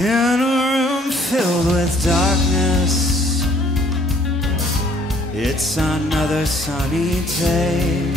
In a room filled with darkness, it's another sunny day.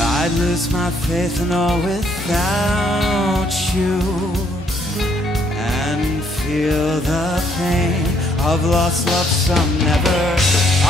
I'd lose my faith in all without you and feel the pain of lost love some never.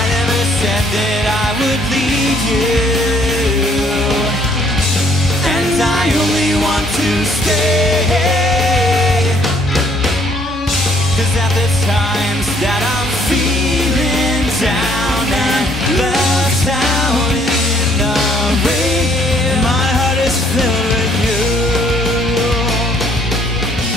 I never said that I would leave you, and I only want to stay. Cause at the times that I'm feeling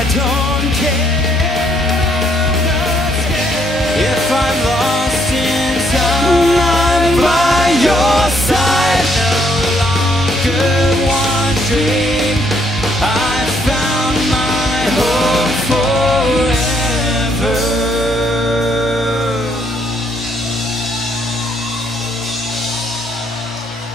I don't care if I'm lost in time. I'm by your side, no longer wandering. I'm